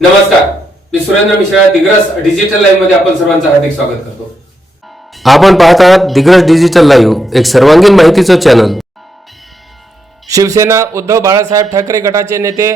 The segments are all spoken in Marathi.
नमस्कार. मी सुरेंद्र मिश्रा दिग्रस डिजिटल लाईव्हमध्ये आपण सर्वांचं हार्दिक स्वागत करतो. आपण पाहत आहात दिग्रस डिजिटल लाईव्ह एक सर्वांगीण माहितीचं चॅनल शिवसेना उद्धव बाळासाहेब ठाकरे गटाचे नेते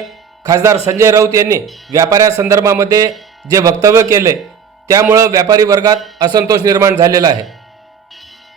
खासदार संजय राऊत यांनी व्यापाऱ्यासंदर्भामध्ये जे वक्तव्य केले त्यामुळं व्यापारी वर्गात असंतोष निर्माण झालेला आहे.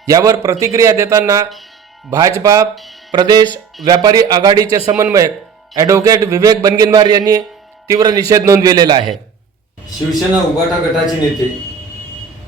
यावर प्रतिक्रिया देताना भाजपा प्रदेश व्यापारी आघाडीचे समन्वयक ॲडव्होकेट विवेक बनगिनवार यांनी तीव्र निषेध नोंदविलेला आहे. शिवसेना उबाटा गटाचे नेते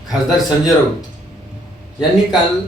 खासदार संजय राऊत यांनी काल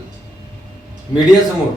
मीडियासमोर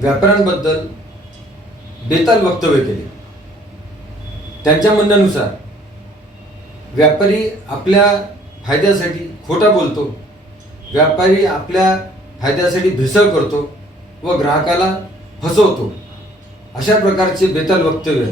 व्यापाऱ्यांबद्दल बेताल वक्तव्य केले. त्यांच्या म्हणण्यानुसार व्यापारी आपल्या फायद्यासाठी खोटा बोलतो व्यापारी आपल्या फायद्यासाठी भेसळ करतो व ग्राहकाला फसवतो अशा प्रकारचे बेताल वक्तव्य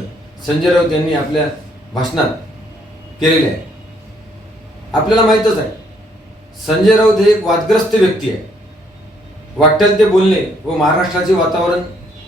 संजय राऊत यांनी आपल्या भाषणात केलेले आहे. आपल्याला माहीतच आहे संजय राऊत हे एक वादग्रस्त व्यक्ती आहे. वाटेल ते बोलणे व महाराष्ट्राचे वातावरण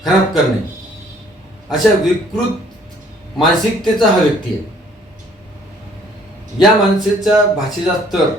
खराब करणे अशा विकृत मानसिकतेचा हा व्यक्ती आहे. या माणसाच्या भाषेचा स्तर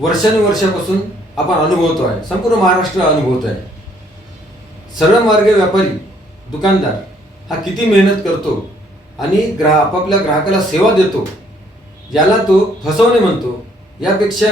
वर्षानुवर्षापासून आपण अनुभवतो आहे संपूर्ण महाराष्ट्र अनुभवत आहे सर्व मार्ग व्यापारी दुकानदार हा किती मेहनत करतो आणि ग्राह आपापल्या ग्राहकाला सेवा देतो याला तो फसवणे म्हणतो यापेक्षा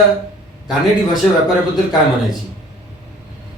घाणेरडी भाषा व्यापाऱ्याबद्दल काय म्हणायची?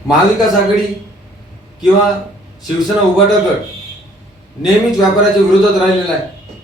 महाविकास आघाडी किंवा शिवसेना उभाटा गट नेहमीच व्यापाराच्या विरोधात राहिलेला आहे.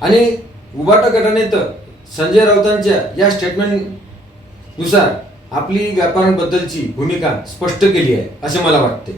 आणि उभाटा गटाने तर संजय राऊतांच्या या स्टेटमेंटनुसार आपली व्यापाऱ्यांबद्दलची भूमिका स्पष्ट केली आहे असे मला वाटते.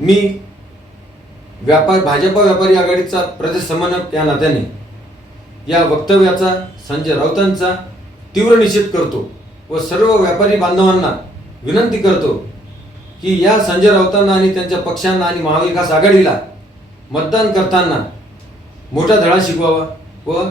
मी व्यापार भाजपा व्यापारी आघाडीचा प्रदेश समन्वयक या नात्याने या वक्तव्याचा संजय राऊतांचा तीव्र निषेध करतो व सर्व व्यापारी बांधवांना विनंती करतो की या संजय राऊतांना आणि त्यांच्या पक्षांना आणि महाविकास आघाडीला मतदान करताना मोठा धडा शिकवावा व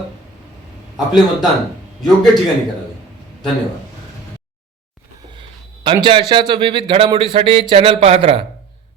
आपले मतदान योग्य ठिकाणी करावे. धन्यवाद. आमच्या अशाच विविध घडामोडीसाठी चॅनल पाहत राहा.